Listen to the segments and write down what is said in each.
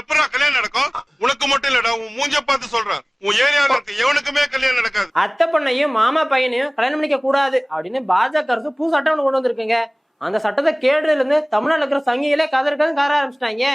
எப்படா கல்யாணம் நடக்கும்? உனக்கு மட்டும் இல்லடா உன் மூஞ்ச பார்த்து சொல்றேன். உன் ஏரியால இருக்க எவனுக்குமே கல்யாணம் நடக்காது. அத்தை பொண்ணையும் மாமா பையனையும் கல்யாணம் பண்ணிக்க கூடாது அப்படின்னு பாஜக அரசு புது சட்டம் ஒண்ணு கொண்டு வந்திருக்குங்க. அந்த சட்டத்தை கேடுல இருந்து தமிழ்நாட்டுல இருக்கிற சங்கிகளே கதற்கதும் கார ஆரம்பிச்சிட்டாங்க.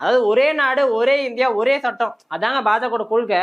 அதாவது ஒரே நாடு ஒரே இந்தியா ஒரே சட்டம். அதாங்க பாஜக கொள்கை.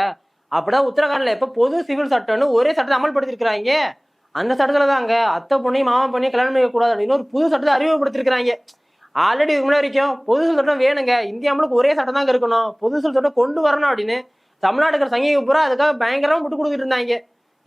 அப்படிதான் உத்தரகாண்ட்ல எப்ப பொது சிவில் சட்டம்னு ஒரே சட்டத்தை அமல்படுத்திருக்கிறாங்க அந்த சட்டத்துல தாங்க. அத்தை பொண்ணையும் மாமா பொண்ணையும் கல்யாணம் பண்ணிக்க கூடாது அப்படின்னு ஒரு புது சட்டத்தை அறிமுகப்படுத்திருக்கிறாங்க. ஆல்ரெடி இதுக்கு முன்னாடி வரைக்கும் பொது சட்டம் வேணுங்க. இந்தியா முழுக்க ஒரே சட்டம் தாங்க இருக்கணும். பொது சட்டம் கொண்டு வரணும் அப்படின்னு தமிழ்நாடு இருக்கிற சங்கிக பூரா அதுக்காக பயங்கரமா விட்டு கொடுத்துட்டு இருந்தாங்க.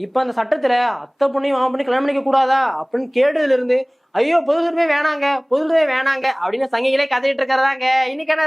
இப்ப அந்த சட்டத்துல அத்தை பொண்ணையும் மாமா பொண்ணையும் கல்யாணம் பண்ணிக்க கூடாதா அப்படின்னு கேட்டதுல இருந்து ஐயோ பொது சட்டமே வேணாங்க பொது சட்டமே வேணாங்க அப்படின்னு சங்கிகளே கத்திட்டு இருக்கிறதாங்க.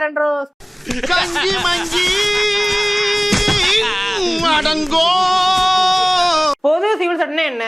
ரெண்டு ரோஸ் கஞ்சி மஞ்சி அடங்கோ. பொது சிவில் சட்டம்னா என்ன?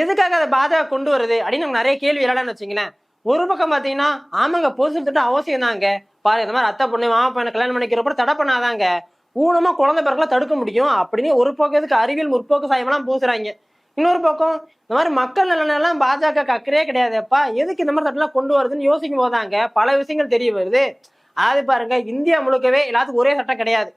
எதுக்காக அதை பாஜக கொண்டு வருது அப்படின்னு நம்ம நிறைய கேள்வி எழலாம்னு வச்சுங்களேன் ஒரு பக்கம் பார்த்தீங்கன்னா ஆமாங்க பொது திட்டம் அவசியம் தாங்க. பாரு இந்த மாதிரி அத்தை பொண்ணு மாமா பையனை கல்யாணம் பண்ணிக்கிறப்ப தடை பண்ணாதாங்க. ஊனமா குழந்தை பிறகுலாம் தடுக்க முடியும். அப்படின்னு ஒரு பக்கத்துக்கு அறிவியல் முற்போக்கு சாயமெல்லாம் பூசுறாங்க. இன்னொரு பக்கம் இந்த மாதிரி மக்கள் நலனெல்லாம் பாஜக அக்கறையே கிடையாதுப்பா எதுக்கு இந்த மாதிரி சட்டம்லாம் கொண்டு வருதுன்னு யோசிக்கும் போதாங்க. பல விஷயங்கள் தெரிய வருது. அது பாருங்க இந்தியா முழுக்கவே எல்லாத்துக்கும் ஒரே சட்டம் கிடையாது.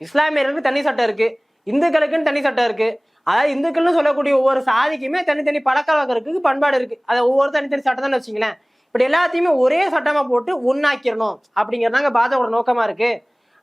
இஸ்லாமியர்களுக்கு தனி சட்டம் இருக்கு. இந்துக்களுக்குன்னு தனி சட்டம் இருக்கு. அதாவது இந்துக்கள்னு சொல்லக்கூடிய ஒவ்வொரு சாதிக்குமே தனித்தனி பழக்க வழக்கம் இருக்கு பண்பாடு இருக்கு. அதை ஒவ்வொரு தனித்தனி சட்டம் வச்சுங்களேன். இப்படி எல்லாத்தையுமே ஒரே சட்டமா போட்டு ஒன்னாக்கிடணும் அப்படிங்கிறதாங்க பாஜகவோட நோக்கமா இருக்கு.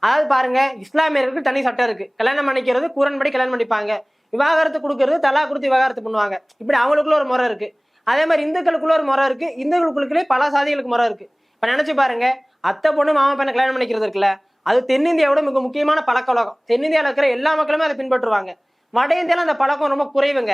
அதாவது பாருங்க இஸ்லாமியர்களுக்கு தனி சட்டம் இருக்கு. கல்யாணம் பண்ணிக்கிறது கூரன்படி கல்யாணம் பண்ணிப்பாங்க. விவாகரத்து கொடுக்கறது தலா கொடுத்து விவாகரத்து பண்ணுவாங்க. இப்படி அவங்களுக்குள்ள ஒரு முறை இருக்கு. அதே மாதிரி இந்துக்களுக்குள்ள ஒரு முறை இருக்கு. இந்துக்களுக்குள்ளே பல சாதிகளுக்கு முறை இருக்கு. இப்ப நினைச்சு பாருங்க அத்தை பொண்ணு மாமா பையனை கல்யாணம் பண்ணிக்கிறது இருக்குல்ல அது தென்னிந்தியாவோட மிக முக்கியமான பழக்க வழக்கம். தென்னிந்தியாவில் இருக்கிற எல்லா மக்களுமே அதை பின்பற்றுவாங்க. வட இந்தியால அந்த பழக்கம் ரொம்ப குறைவுங்க.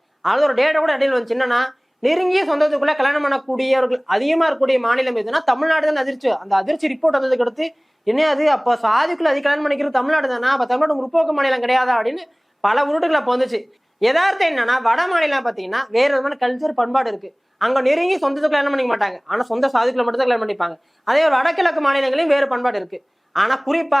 அது ஒரு டேட்டா கூட இடையில் வந்துச்சு என்னன்னா நெருங்கிய சொந்தத்துக்குள்ள கல்யாணம் பண்ணக்கூடியவர்கள் அதிகமாக இருக்கக்கூடிய மாநிலம் எதுனா தமிழ்நாடு தான் அதிர்ச்சி. அந்த அதிர்ச்சி ரிப்போர்ட் வந்ததுக்கு அடுத்து என்ன அது? அப்போ சாதிக்குள்ள அதிக கல்யாணம் பண்ணிக்கிறது தமிழ்நாடு தானா? அப்போ தமிழ்நாடு முற்போக்கு மாநிலம் கிடையாதா? அப்படின்னு பல உருட்டுகளை அப்ப வந்துச்சு. யதார்த்தம் என்னன்னா வட மாநிலம் பார்த்தீங்கன்னா வேற விதமான கல்ச்சர் பண்பாடு இருக்கு. அங்க நெருங்கி சொந்தத்துக்கு கல்யாணம் பண்ணிக்க மாட்டாங்க. ஆனா சொந்த சாதிக்குள்ள மட்டும் தான் கல்யாணம் பண்ணிப்பாங்க. அதே வடகிழக்கு மாநிலங்களையும் வேறு பண்பாடு இருக்கு. ஆனா குறிப்பா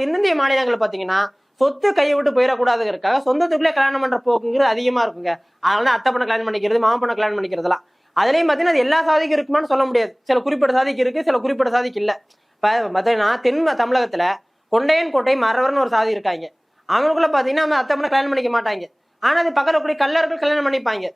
தென்னிந்திய மாநிலங்கள் பாத்தீங்கன்னா சொத்து கையை விட்டு போயிடக்கூடாதுங்கிறதுக்காக சொந்தத்துக்குள்ளே கல்யாணம் பண்ணுற போக்குங்கிறது அதிகமாக இருக்குங்க. அதனால அத்தை பண்ண கல்யாணம் பண்ணிக்கிறது மாமா பண்ண கல்யாணம் பண்ணிக்கிறதுலாம். அதுலேயும் பார்த்தீங்கன்னா அது எல்லா சாதிக்கும் இருக்குமான்னு சொல்ல முடியாது. சில குறிப்பிட்ட சாதிக்கு இருக்குது சில குறிப்பிட்ட சாதிக்கு இல்லை. இப்போ பார்த்தீங்கன்னா தென் தமிழகத்தில் கொண்டையன் கோட்டை மறவர்னு ஒரு சாதி இருக்காங்க. அவங்களுக்குள்ள பார்த்தீங்கன்னா அவங்க அத்தை பண்ண கல்யாணம் பண்ணிக்க மாட்டாங்க. ஆனால் அது பக்கத்தில் கூடிய கல்லர்கள் கல்யாணம் பண்ணிப்பாங்க.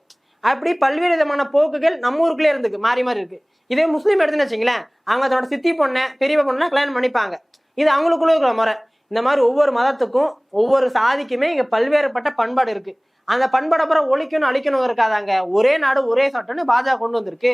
அப்படி பல்வேறு விதமான போக்குகள் நம்ம ஊருக்குள்ளே இருந்துக்கு மாறி மாறி இருக்கு. இதே முஸ்லீம் எடுத்துன்னு வச்சுங்களேன் அவங்க அதோட சித்தி பொண்ணை பெரிய பொண்ணை கல்யாணம் பண்ணிப்பாங்க. இது அவங்களுக்குள்ள இருக்கிற முறை. இந்த மாதிரி ஒவ்வொரு மதத்துக்கும் ஒவ்வொரு சாதிக்குமே இங்கே பல்வேறுபட்ட பண்பாடு இருக்கு. அந்த பண்பாடை அப்புறம் ஒழிக்கணும் அழிக்கணும் இருக்காதாங்க. ஒரே நாடு ஒரே சட்டம்னு பாஜக கொண்டு வந்திருக்கு.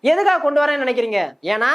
எதுக்காக கொண்டு வரேன்னு நினைக்கிறீங்க? ஏன்னா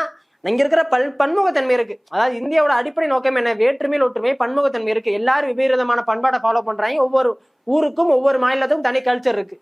இங்க இருக்கிற பல் பன்முகத்தன்மை இருக்கு. அதாவது இந்தியாவோட அடிப்படை நோக்கம் என்ன? வேற்றுமையில் ஒற்றுமை பன்முகத்தன்மை இருக்கு. எல்லாரும் வெவ்வேறு விதமான பண்பாடை ஃபாலோ பண்றாங்க. ஒவ்வொரு ஊருக்கும் ஒவ்வொரு மாநிலத்துக்கும் தனி கல்ச்சர் இருக்கு.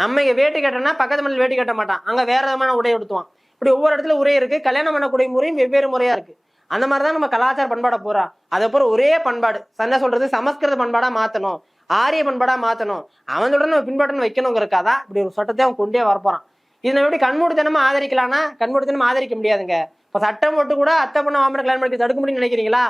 நம்ம இங்க வேட்டி கட்டனா பக்கத்து மண்ணில் வேட்டி கட்ட மாட்டான். அங்க வேற விதமான உடை எடுத்துவான் இப்படி ஒவ்வொரு இடத்துல உரை இருக்கு. கல்யாணம் பண்ணக்கூடிய முறையும் வெவ்வேறு முறையா இருக்கு. அந்த மாதிரி தான் நம்ம கலாச்சார பண்பாட போறா. அதுக்கப்புறம் ஒரே பண்பாடு. என்ன சொல்றது சமஸ்கிருத பண்பாடா மாத்தணும். ஆரிய பண்பாடா மாத்தணும். அவன் சொல்ற நம்ம பின்பற்றணும் வைக்கணுங்கிறக்காதான் இப்படி ஒரு சட்டத்தை அவன் கொண்டே வரப்போறான். இது நம்ம எப்படி கண்மூடித்தனமா ஆதரிக்கலாம்னா கண்மூடித்தனமா ஆதரிக்க முடியாதுங்க. இப்ப சட்டம் போட்டு கூட அத்தை பண்ண மாமனை கல்யாணம் பண்ணி தடுக்க முடியும்னு நினைக்கிறீங்களா?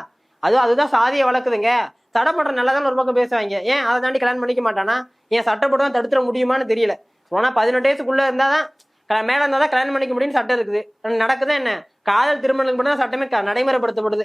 அது அதுதான் சாதியை வளர்க்குதுங்க. தடை பண்ற நல்லதான் ஒரு பக்கம் பேசுவாங்க. ஏன் அதை தாண்டி கல்யாணம் பண்ணிக்க மாட்டானா? ஏன் சட்டப்பட்டு தான் தடுத்துட முடியுமான்னு தெரியல. ஆனா பதினெட்டு வயசுக்குள்ள இருந்தாதான் மேல இருந்தால் தான் கல்யாணம் பண்ணிக்க முடியும்னு சட்டம் இருக்குது. நடக்குதா என்ன? காதல் திருமணங்கள் மட்டும் தான் சட்டமே க- நடைமுறைப்படுத்தப்படுது.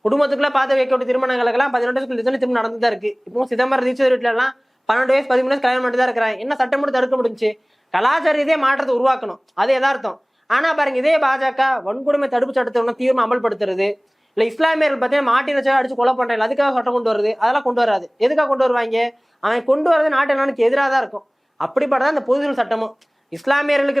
குடும்பத்துக்குள்ள பார்த்து வைக்கக்கூடிய திருமணங்களுக்கெல்லாம் பதினெட்டு வயசுக்குள்ள திரும்ப திருமணம் நடந்து தான் இருக்கு. இப்போ சிதம்பரம் தீட்சிதர் வீட்டுல பன்னெண்டு வயசு பதிமூணு வயசு கல்யாணம் பண்ணிட்டு தான் இருக்கிறாங்க. என்ன சட்டம் மட்டும் தடுக்க முடிஞ்சு கலாச்சார இதே மாற்றத்தை உருவாக்கணும். அது எதார்த்தம். ஆனா பாருங்க இதே பாஜக வன்கொடுமை தடுப்பு சட்டத்தை ஒன்று தீவிரம் அமல்படுத்துறது. இல்ல இஸ்லாமியர்கள் பார்த்தீங்கன்னா மாட்டின வச்சு அடிச்சு கொலை பண்றாங்க. அதுக்காக சட்டம் கொண்டு வருது. அதெல்லாம் கொண்டு வராது. எதுக்காக கொண்டு வருவாங்க? அவன் கொண்டு வரது நாட்டு நலனுக்கு எதிராக தான் இருக்கும். அப்படிப்பட்டதான் அந்த பொதுநல சட்டமும். இஸ்லாமியர்களுக்கு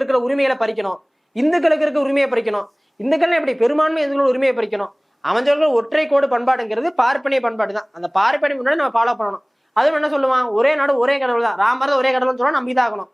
இருக்கிற உரிமைகளை பறிக்கணும். இந்துக்களுக்கு இருக்கிற உரிமையை பறிக்கணும். இந்துக்கள் எப்படி? பெரும்பான்மை இந்துக்களோட உரிமையை பறிக்கணும். அமைஞ்சவர்கள் ஒற்றை கோடு பண்பாடுங்கிறது பார்ப்பனிய பண்பாடு தான். அந்த பார்ப்பனிய முன்னாடி நம்ம ஃபாலோ பண்ணணும். அதுவும் என்ன சொல்லுவான்? ஒரே நாடு ஒரே கடவுள் தான். ராமர் ஒரே கடவுள்னு சொன்னா நம்ம இதாகணும்.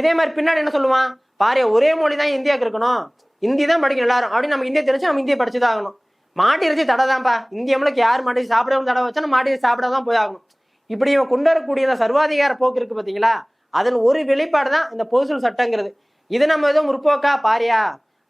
இதே மாதிரி பின்னாடி என்ன சொல்லுவான்? பாரு ஒரே மொழி தான் இந்தியாவுக்கு இருக்கணும். இந்தி தான் படிக்கணும் எல்லாரும். அப்படின்னு நம்ம இந்தியா தெரிஞ்சு நம்ம இந்தியா படிச்சுதான் ஆகணும் மாட்டி இறைச்சி தடை தான்ப்பா. இந்திய நம்மளுக்கு யார் மாட்டி சாப்பிடவும் தடை வச்சா மாட்டி சாப்பிட தான் போய் ஆகணும். இப்படி இவன் கொண்டு வரக்கூடிய சர்வாதிகார போக்கு இருக்கு பாத்தீங்களா? அதன் ஒரு வெளிப்பாடு தான் இந்த பொதுசூல் சட்டங்கிறது. இது நம்ம எதுவும் முற்போக்கா? பாரியா?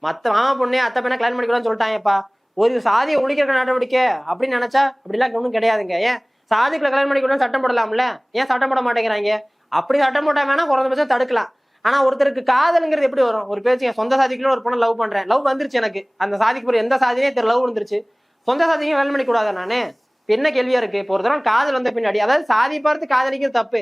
மற்ற மாமா பொண்ணே அத்தை பையனை கல்யாணம் பண்ணிக்கலாம்னு சொல்லிட்டாங்கப்பா. ஒரு சாதியை ஒழிக்கிற நடவடிக்கை அப்படின்னு நினைச்சா அப்படிலாம் ஒன்றும் கிடையாதுங்க. ஏன்? சாதிக்குள்ள கல்யாணம் பண்ணிக்கூடாது சட்டம் போடலாம்ல? ஏன் சட்டம் போட மாட்டேங்கிறாங்க? அப்படி சட்டம் போட்டா வேணா குறைந்தபட்சம் தடுக்கலாம். ஆனா ஒருத்தருக்கு காதலுங்கிறது எப்படி வரும்? ஒரு பேச்சு என் சொந்த சாதிக்குள்ள ஒரு பொண்ணை லவ் பண்றேன். லவ் வந்துருச்சு எனக்கு. அந்த சாதிக்கு போய் எந்த சாதினே தெரியல லவ் வந்துருச்சு. சொந்த சாதிக்கும் கல்யாணம் பண்ணி கூடாதா நானு என்ன கேள்வியா இருக்கு? இப்போ ஒரு தடவை காதல் வந்த பின்னாடி அதாவது சாதி பார்த்து காதலிக்கிறது தப்பு.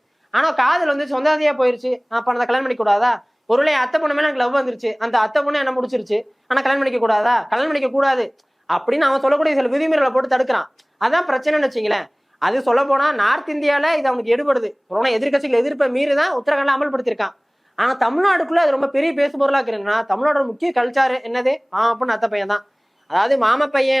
ஆனா காதல் வந்து சொந்தாதியா போயிருச்சு. அப்ப அந்த கல்யாணம் பண்ணிக்க கூடாதா ஒருவேளை அத்தை பொண்ணு மேல எனக்கு லவ் வந்துருச்சு. அந்த அத்தை பொண்ணு என்ன முடிச்சிருச்சு? ஆனா கல்யாணம் பண்ணிக்க கூடாதா கல்யாணம் பண்ணிக்க கூடாது அப்படின்னு அவன் சொல்லக்கூடிய சில விதிமுறைகளை போட்டு தடுக்கிறான். அதான் பிரச்சனைன்னு வச்சுங்களேன். அது சொல்ல போனா நார்த் இந்தியால இது அவனுக்கு எடுபடுது. கொரோனா எதிர்க்கட்சிகள் எதிர்ப்பை மீறி தான் உத்தரகாண்ட்ல அமல்படுத்திருக்கான் ஆனா தமிழ்நாடுக்குள்ள அது ரொம்ப பெரிய பேசு பொருளா இருக்குன்னா தமிழ்நாடோட முக்கிய கல்ச்சாரு என்னது? மாமப்பன் பொண்ணு அத்தை பையன் தான். அதாவது மாம பையன்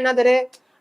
என்னது?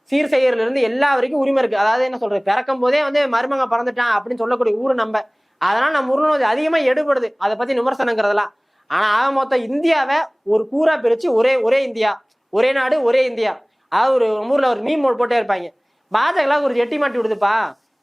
சீர் செய்யறதுல இருந்து எல்லா வரைக்கும் உரிமை இருக்கு. அதாவது என்ன சொல்றது? பிறக்கும் போதே வந்து மருமங்க பிறந்துட்டான் அப்படின்னு சொல்லக்கூடிய ஊரு நம்ம அதனால நம்ம ஊர்ல அதிகமா எடுபடுது. அதை பத்தி விமர்சனங்கிறதெல்லாம். ஆனா ஆக மொத்தம் இந்தியாவை ஒரு கூறா பிரிச்சு ஒரே ஒரே இந்தியா ஒரே நாடு ஒரே இந்தியா. அதாவது ஒரு நம்ம ஊர்ல ஒரு மீன் போட்டே இருப்பாங்க. பாஜகலாம் ஒரு ஜெட்டி மாட்டி விடுதுப்பா.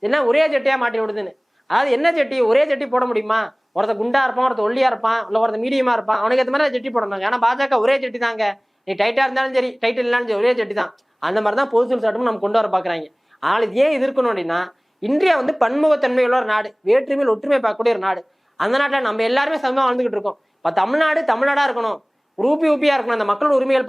என்ன ஒரே ஜெட்டியா மாட்டி விடுதுன்னு. அதாவது என்ன ஜெட்டி? ஒரே ஜெட்டி போட முடியுமா? ஒருத்த குண்டா இருப்பான் ஒருத்த ஒல்லியா இருப்பான் இல்ல ஒருத்த மீடியமா இருப்பான். அவனுக்கு ஏற்ற மாதிரி ஜெட்டி போடணும் ஏன்னா பாஜக ஒரே ஜெட்டி தாங்க. நீ டைட்டா இருந்தாலும் சரி டைட்டில் இல்லாலும் சரி ஒரே ஜெட்டி தான். அந்த மாதிரி தான் பொது சட்டமும் நம்ம கொண்டு வர பாக்குறாங்க. ஆனால் இது ஏன் எதிர்க்கணும் அப்படின்னா இந்தியா வந்து பன்முகத்தன்மையுள்ள ஒரு நாடு வேற்றுமையில் ஒற்றுமை பார்க்கக்கூடிய ஒரு நாடு. அந்த நாட்டில் நம்ம எல்லாருமே சமமாக வாழ்ந்துகிட்டு இருக்கோம். இப்போ தமிழ்நாடு தமிழ்நாடா இருக்கணும். ரூபி ஊப்பியா இருக்கணும். அந்த மக்களோட உரிமைகள்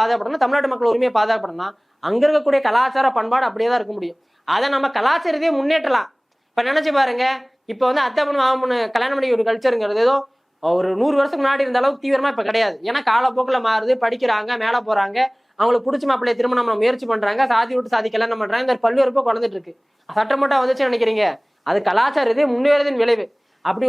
பாதுகாப்படணும் தமிழ்நாட்டு மக்கள் உரிமையை பாதுகாப்படணும்னா அங்க இருக்கக்கூடிய கலாச்சார பண்பாடு அப்படியே தான் இருக்க முடியும். அதை நம்ம கலாச்சாரத்தையே முன்னேற்றலாம். இப்ப நினைச்சு பாருங்க. இப்ப வந்து அத்தை பொண்ணு மாமன் பொண்ணு கல்யாணம் பண்ணி ஒரு கல்ச்சருங்கிறது ஏதோ ஒரு நூறு வருஷத்துக்கு முன்னாடி இருந்த அளவுக்கு தீவிரமா இப்ப கிடையாது. ஏன்னா காலப்போக்கில் மாறுது படிக்கிறாங்க மேலே போறாங்க. அவங்களுக்கு பிடிச்ச மாப்பிள்ளைய திரும்ப நம்ம முயற்சி பண்றாங்க சாதி விட்டு சாதி கல்யாணம் பண்றாங்க. இந்த பல்வேறு போக்கு வளர்ந்துட்டு இருக்கு. சட்டமட்டம் வந்துச்சு நினைக்கிறீங்க? அது கலாச்சாரத்தை முன்னேறதின் விளைவு. அப்படி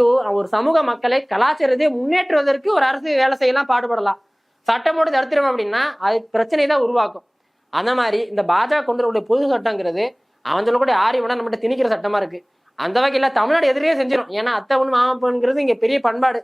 ஒரு சமூக மக்களை கலாச்சாரத்தை முன்னேற்றுவதற்கு ஒரு அரசு வேலை செய்யலாம் பாடுபடலாம். சட்டம் போட்டு தடுத்துடும் அப்படின்னா அது பிரச்சனை தான் உருவாக்கும். அந்த மாதிரி இந்த பாஜக கொண்டு வரக்கூடிய பொது சட்டங்கிறது அவங்கள கூட ஆரி விட நம்மகிட்ட திணிக்கிற சட்டமா இருக்கு. அந்த வகையில தமிழ்நாடு எதிரே செஞ்சிடும் ஏன்னா அத்தை ஒன்று மாமப்பன்ங்கிறது இங்க பெரிய பண்பாடு.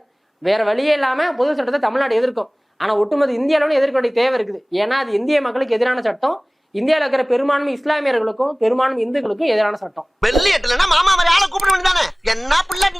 வேற வழியே இல்லாம பொது சட்டத்தை தமிழ்நாடு எதிர்க்கும். ஆனா ஒட்டுமொத்த இந்திய அளவுல எதிர்க்க வேண்டிய தேவை இருக்குது. ஏன்னா அது இந்திய மக்களுக்கு எதிரான சட்டம். இந்தியாவில் இருக்கிற பெரும்பான்மை இஸ்லாமியர்களுக்கும் பெரும்பான்மை இந்துக்களுக்கும் எதிரான சட்டம். வெள்ளி மாமா மாதிரி ஆளை கூப்பிட வேண்டியதானே என்ன பிள்ளை நீ?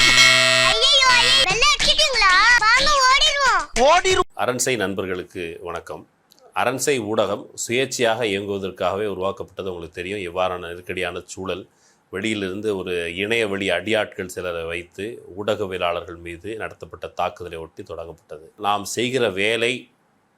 ஐயோ வெள்ள அடிச்சிட்டீங்களா? வாங்க ஓடிடுவோம். ஓடிரும். அரண்சை நண்பர்களுக்கு வணக்கம். அரண்சை ஊடகம் சுயேட்சையாக இயங்குவதற்காகவே உருவாக்கப்பட்டது உங்களுக்கு தெரியும். எவ்வாறான நெருக்கடியான சூழல். வெளியிலிருந்து ஒரு இணைய வழி அடியாட்கள் சிலரை வைத்து ஊடகவியலாளர்கள் மீது நடத்தப்பட்ட தாக்குதலை ஒட்டி தொடங்கப்பட்டது. நாம் செய்கிற வேலை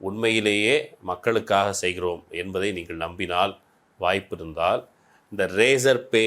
உண்மையிலேயே மக்களுக்காக செய்கிறோம் என்பதை நீங்கள் நம்பினால் வாய்ப்பு இருந்தால் இந்த ரேசர் பே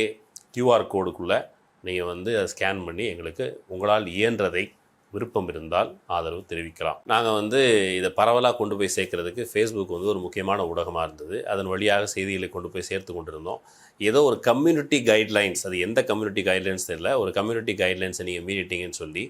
கியூஆர் கோடுக்குள்ளே நீங்கள் வந்து அதை ஸ்கேன் பண்ணி எங்களுக்கு உங்களால் இயன்றதை விருப்பம் இருந்தால் ஆதரவு தெரிவிக்கலாம். நாங்கள் வந்து இதை பரவலாக கொண்டு போய் சேர்க்கறதுக்கு ஃபேஸ்புக் வந்து ஒரு முக்கியமான ஊடகமாக இருந்தது. அதன் வழியாக செய்திகளை கொண்டு போய் சேர்த்து கொண்டிருந்தோம். ஏதோ ஒரு கம்யூனிட்டி கைட்லைன்ஸ் அது எந்த கம்யூனிட்டி கைட்லைன்ஸ் தெரியல ஒரு கம்யூனிட்டி கைட்லைன்ஸை நீங்கள் மீறிட்டீங்கன்னு சொல்லி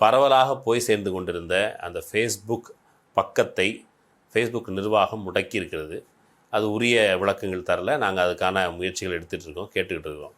பரவலாக போய் சேர்ந்து கொண்டிருந்த அந்த ஃபேஸ்புக் பக்கத்தை ஃபேஸ்புக் நிர்வாகம் முடக்கி இருக்கிறது அது உரிய விளக்கங்கள் தரல. நாங்கள் அதுக்கான முயற்சிகள் எடுத்துகிட்டு இருக்கோம் கேட்டுக்கிட்டு இருக்கோம்.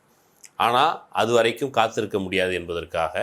ஆனால் அது வரைக்கும் காத்திருக்க முடியாது என்பதற்காக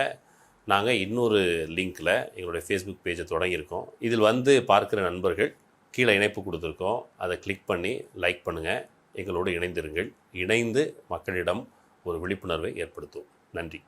நாங்கள் இன்னொரு லிங்க்கில் எங்களுடைய ஃபேஸ்புக் பேஜை தொடங்கியிருக்கோம். இதில் வந்து பார்க்குற நண்பர்கள் கீழே இணைப்பு கொடுத்துருக்கோம். அதை கிளிக் பண்ணி லைக் பண்ணுங்கள் எங்களோடு இணைந்திருங்கள். இணைந்து மக்களிடம் ஒரு விழிப்புணர்வை ஏற்படுத்துவோம். நன்றி.